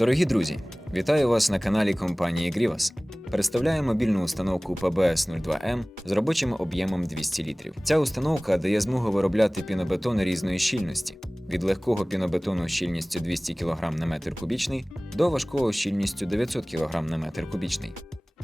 Дорогі друзі, вітаю вас на каналі компанії Grivas. Представляю мобільну установку PBS-02M з робочим об'ємом 200 літрів. Ця установка дає змогу виробляти пінобетон різної щільності від легкого пінобетону щільністю 200 кг на метр кубічний до важкого щільністю 900 кг на метр кубічний.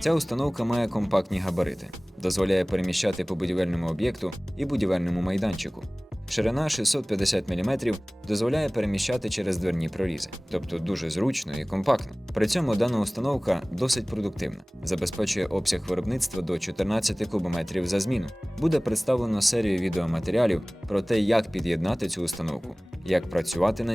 Ця установка має компактні габарити, дозволяє переміщати по будівельному об'єкту і будівельному майданчику. Ширина 650 мм дозволяє переміщати через дверні прорізи, тобто дуже зручно і компактно. При цьому дана установка досить продуктивна, забезпечує обсяг виробництва до 14 кубометрів за зміну. Буде представлено серію відеоматеріалів про те, як під'єднати цю установку, як працювати на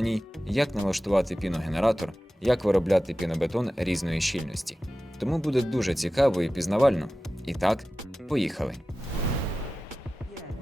ній, як налаштувати піногенератор, як виробляти пінобетон різної щільності. Тому буде дуже цікаво і пізнавально. І так, поїхали.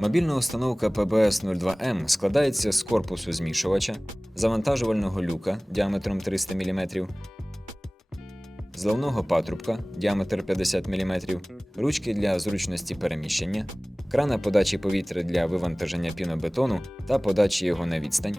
Мобільна установка PBS-02M складається з корпусу змішувача, завантажувального люка діаметром 300 мм, зливного патрубка діаметр 50 мм, ручки для зручності переміщення, крана подачі повітря для вивантаження пінобетону та подачі його на відстань,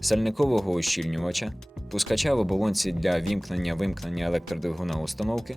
сальникового ущільнювача, пускача в оболонці для вімкнення-вимкнення електродвигуна установки,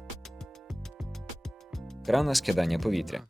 крана скидання повітря.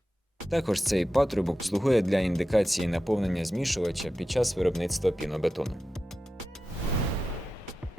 Також цей патрубок слугує для індикації наповнення змішувача під час виробництва пінобетону.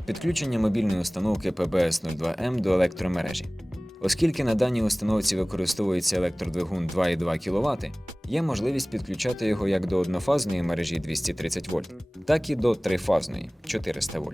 Підключення мобільної установки PBS-02M до електромережі. Оскільки на даній установці використовується електродвигун 2,2 кВт, є можливість підключати його як до однофазної мережі 230 В, так і до трифазної 400 В.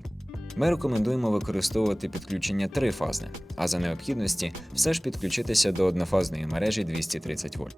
Ми рекомендуємо використовувати підключення трифазне, а за необхідності все ж підключитися до однофазної мережі 230 В.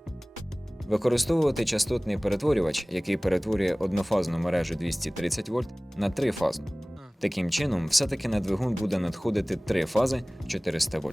Використовувати частотний перетворювач, який перетворює однофазну мережу 230 В на трифазну. Таким чином, все-таки на двигун буде надходити три фази 400 В.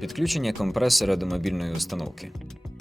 Підключення компресора до мобільної установки.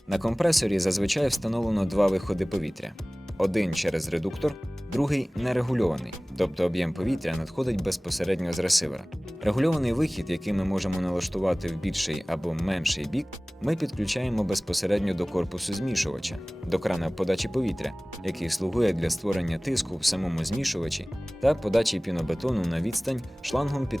На компресорі зазвичай встановлено два виходи повітря: один через редуктор, другий нерегульований, тобто об'єм повітря надходить безпосередньо з ресивера. Регульований вихід, який ми можемо налаштувати в більший або менший бік, ми підключаємо безпосередньо до корпусу змішувача, до крана подачі повітря, який слугує для створення тиску в самому змішувачі та подачі пінобетону на відстань шлангом під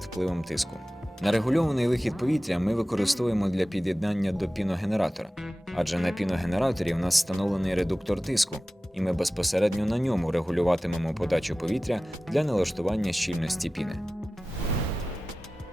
впливом тиску. Нерегульований вихід повітря ми використовуємо для під'єднання до піногенератора, адже на піногенераторі в нас встановлений редуктор тиску, і ми безпосередньо на ньому регулюватимемо подачу повітря для налаштування щільності піни.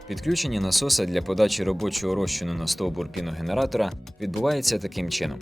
Підключення насоса для подачі робочого розчину на стовбур піногенератора відбувається таким чином.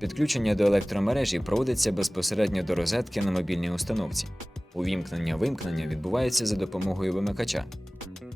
Підключення до електромережі проводиться безпосередньо до розетки на мобільній установці. Увімкнення-вимкнення відбувається за допомогою вимикача.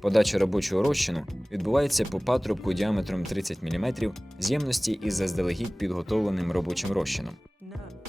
Подача робочого розчину відбувається по патрубку діаметром 30 мм з ємності із заздалегідь підготовленим робочим розчином.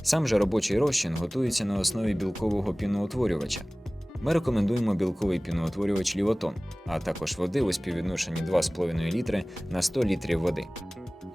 Сам же робочий розчин готується на основі білкового піноутворювача. Ми рекомендуємо білковий піноутворювач Лівотон, а також води у співвідношенні 2,5 літри на 100 літрів води.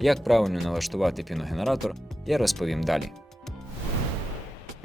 Як правильно налаштувати піногенератор, я розповім далі.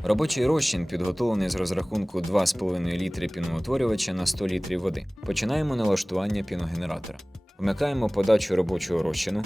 Робочий розчин підготовлений з розрахунку 2,5 літри піноутворювача на 100 літрів води. Починаємо налаштування піногенератора. Вмикаємо подачу робочого розчину,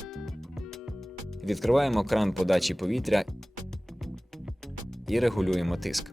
відкриваємо кран подачі повітря і регулюємо тиск.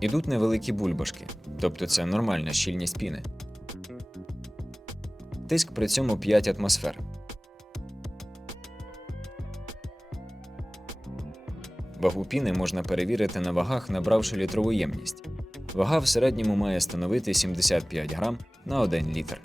Ідуть невеликі бульбашки, тобто це нормальна щільність піни. Тиск при цьому 5 атмосфер. Вагу піни можна перевірити на вагах, набравши літрову ємність. Вага в середньому має становити 75 грам на 1 літр.